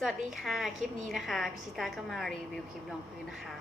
สวัสดีค่ะ คลิปนี้นะคะพิชิตาก็มารีวิวครีมรองพื้นนะคะ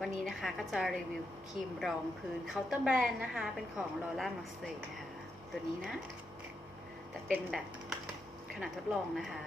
วันนี้นะคะก็จะรีวิวครีมรองพื้นเคาน์เตอร์แบรนด์นะคะ เป็นของ Laura m a x e นะคะตัวนี้นะ แต่เป็นแบบขนาดทดลองนะคะ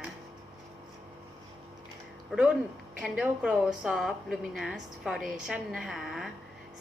รุ่น Candle Glow Soft Luminous Foundation นะคะ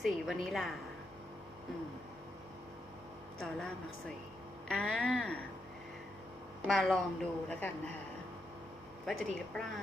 สีวานิลาอืม Laura m a x e อ่ามาลองดูแล้วกันนะคะ ว่าจะดีหรือเปล่า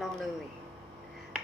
ลองเลย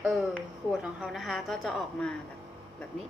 เออ ขวดของเขานะคะ ก็จะออกมาแบบแบบนี้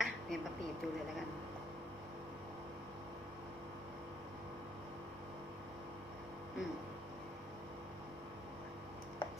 อะเรียนประปีบดูเลยแล้วกัน อืม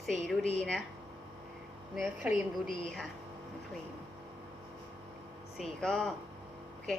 สีดูดีนะ เนื้อครีมดูดีค่ะ สีก็โอเค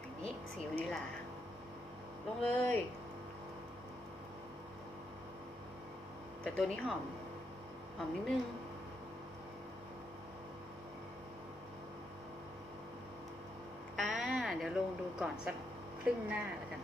อย่างนี้สีวานิลา ลงเลย แต่ตัวนี้หอม หอมนิดนึงอ่าเดี๋ยวลงดูก่อนสักครึ่งหน้าแล้วกัน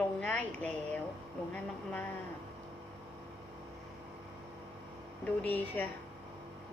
ลงง่ายอีกแล้ว ลงง่ายมาก ๆ ดูดีเชีย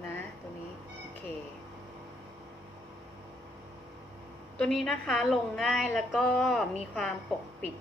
นะตัวนี้ โอเค ตัวนี้นะคะลงง่ายแล้วก็มีความปกปิด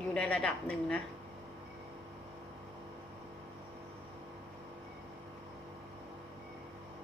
อยู่ในระดับหนึ่งนะ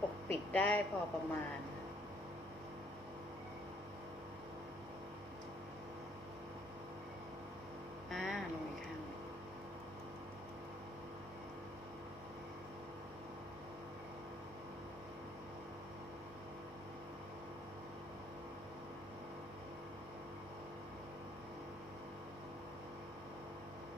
ปกปิดได้พอประมาณ อ่าลงอีกครั้ง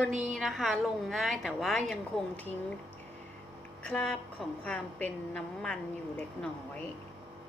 ตัวนี้นะคะลงง่ายแต่ว่ายังคงทิ้งคราบของความเป็นน้ำมันอยู่เล็กน้อย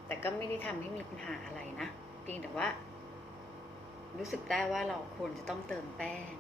แต่ก็ไม่ได้ทำให้มีปัญหาอะไรนะเพียงแต่ว่า รู้สึกได้ว่าเราควรจะต้องเติมแป้ง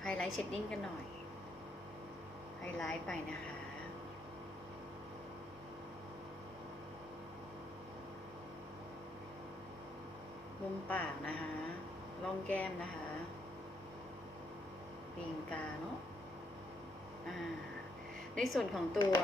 ไฮไลท์เชดดิ้งกันหน่อย ไฮไลท์ไปนะคะ มุมปากนะคะร่องแก้มนะคะปีงกาเนาะอ่าในส่วนของตัว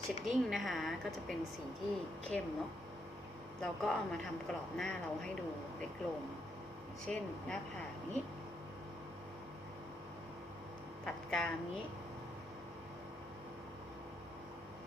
เชดดิ้งนะคะ ก็จะเป็นสีที่เข้มเนาะเราก็เอามาทำกรอบหน้าเราให้ดูเล็กลง เช่นหน้าผากนี้ ตัดกรามนี้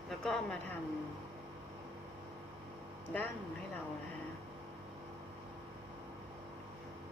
แล้วก็เอามาทำดั้งให้เรานะคะ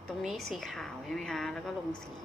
ต รงนี้สีขาวใช่ไหมคะ แล้วก็ลงสี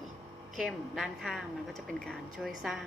เข้มด้านข้างมันก็จะเป็นการช่วยสร้าง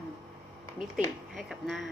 มิติให้กับหน้า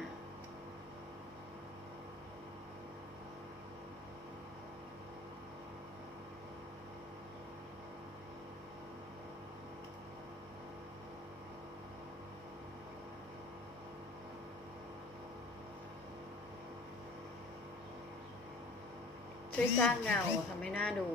ช่วยสร้างเงาทำให้หน้าดู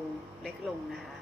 เล็กลงนะคะ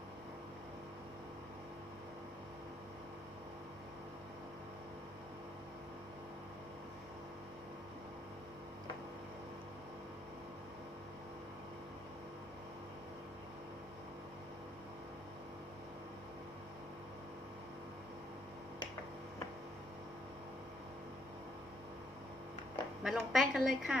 มาลงแป้งกันเลยค่ะ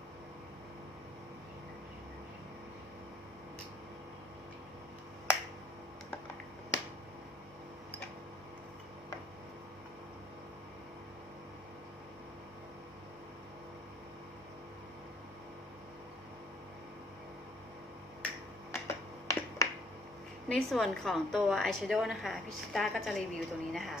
ในส่วนของตัวอายแชโดว์นะคะพิชิต้าก็จะรีวิวตัวนี้นะคะ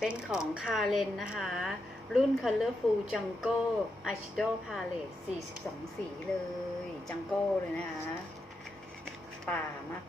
เป็นของคาเลนนะคะ รุ่น Colorful Jungle Eyeshadow Palette 42 สีเลย Jungle เลยนะคะ ป่า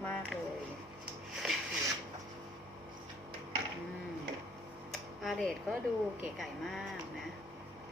มาก ๆ เลยพาเลตก็ดูเก๋ไก่มากนะ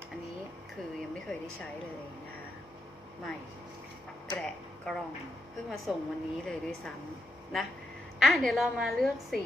อันนี้คือยังไม่เคยได้ใช้เลยนะคะ ใหม่ แกะกล่อง พิ่งมาส่งวันนี้เลยด้วยซ้ำนะอะเดี๋ยวเรามาเลือกสี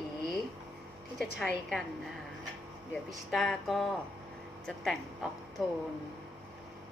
ที่จะใช้กันนะคะเดี๋ยวพิชิต้าก็จะแต่งออกโทน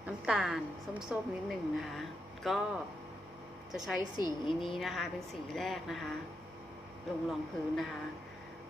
น้ำตาลส้มๆนิดหนึ่งนะคะก็จะใช้สีนี้นะคะ เป็นสีแรกนะคะ ลงรองพื้นนะคะ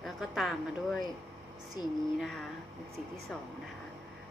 แล้วก็ตามมาด้วยสีนี้นะคะเป็นสีที่สองนะคะ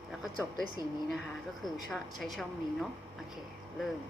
แล้วก็จบด้วยสีนี้นะคะ ก็คือชอใช้ช่องนี้เนาะโอเค เริ่ม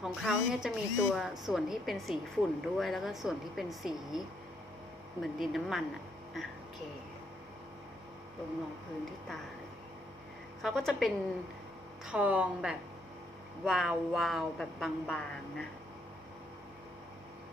ของเขาเนี่ยจะมีตัวส่วนที่เป็นสีฝุ่นด้วย แล้วก็ส่วนที่เป็นสีเหมือนดินน้ำมันอะอะโอเคลงรองพื้นที่ตาเลยเขาก็จะเป็นทองแบบวาววาวแบบบางๆนะ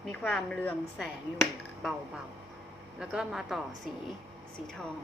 มีความเรืองแสงอยู่เบาๆ แล้วก็มาต่อสีสีทอง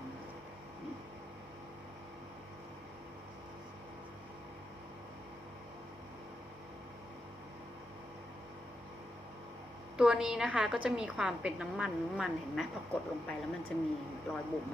ตัวนี้นะคะก็จะมีความเป็นน้ำมันน้ำมันเห็นไหมพอกดลงไปแล้วมันจะมีรอยบุ๋ม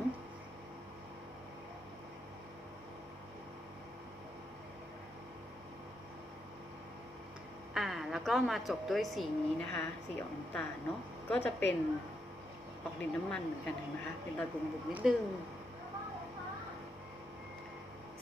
อ่าแล้วก็มาจบด้วยสีนี้นะคะ สีออกน้ำตาลเนาะก็จะเป็นออกดินน้ำมันเหมือนกันเห็นไหมคะเป็นรอยบุ๋มๆนิดนึง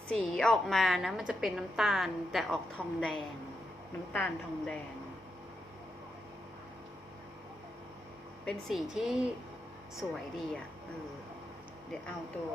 สีออกมานะมันจะเป็นน้ำตาลแต่ออกทองแดง น้ำตาลทองแดง เป็นสีที่สวยดีอะเออเดี๋ยวเอาตัว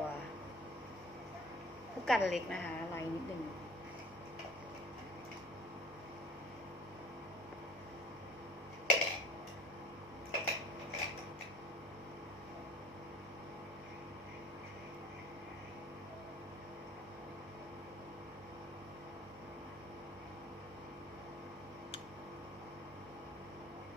ผู้กันเล็กนะคะไลน์นิดนึงอย่าง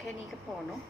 แค่นี้ก็พอเนาะ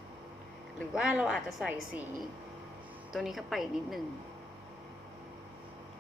หรือว่าเราอาจจะใส่สี ตัวนี้เข้าไปนิดนึง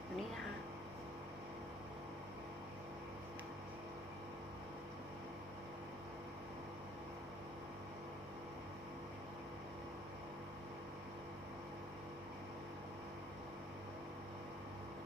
ตัวนี้นะคะ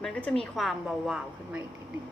มันก็จะมีความเบาๆขึ้นมาอีกทีหนึ่ง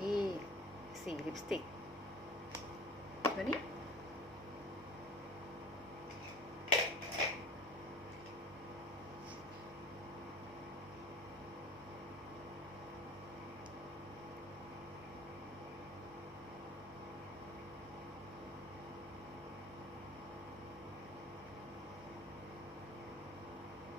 ที่สีลิปสติกตัวนี้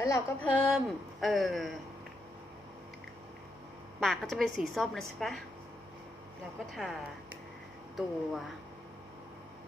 แล้วเราก็เพิ่ม เออปากก็จะเป็นสีส้มนะใช่ปะเราก็ทาตัว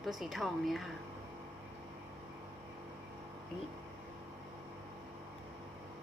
ตัวสีทองเนี้ยค่ะนี่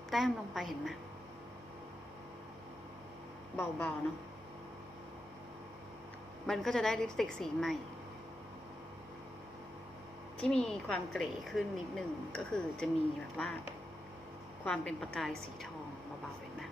แต้มลงไปเห็นไหมเบาๆเนาะ มันก็จะได้ลิปสติกสีใหม่ ที่มีความเกรขึ้นนิดหนึ่งก็คือจะมีแบบว่า ความเป็นประกายสีทองเบาๆเห็นไหม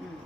อืม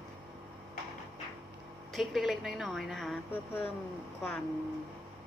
ทริคเล็กๆ น้อยๆนะคะ เพื่อเพิ่มความ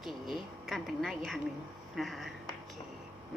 เก๋การแต่งหน้าอีกอย่างหนึ่งนะคะ โอเค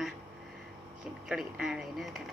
มา เขียนกรีดอายไลเนอร์กัน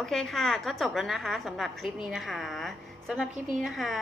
อเคค่ะ ก็จบแล้วนะคะสำหรับคลิปนี้นะคะสำหรับคลิปนี้นะคะ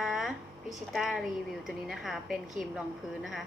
พิชิต้ารีวิวตัวนี้นะคะ เป็นครีมรองพื้นนะคะ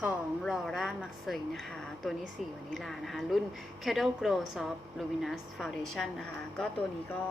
ของ Laura m a x e y นะคะ ตัวนี้สีวานิลานะคะ รุ่น Candle Glow Soft Luminous Foundation นะคะ ก็ตัวนี้ก็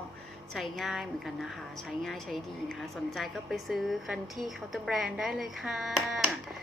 ใช้ง่ายเหมือนกันนะคะ ใช้ง่ายใช้ดีนะคะ สนใจก็ไปซื้อกันที่ Counter Brand ได้เลยค่ะ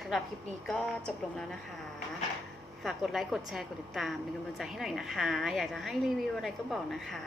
สำหรับคลิปนี้ก็จบลงแล้วนะคะ ฝากกดไลค์กดแชร์กดติดตามเป็นกำลังใจให้หน่อยนะคะ อยากจะให้รีวิวอะไรก็บอกนะคะ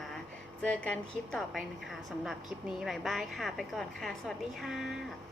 เจอกันคลิปต่อไปนะคะสำหรับคลิปนี้บายบายค่ะ ไปก่อนค่ะ สวัสดีค่ะ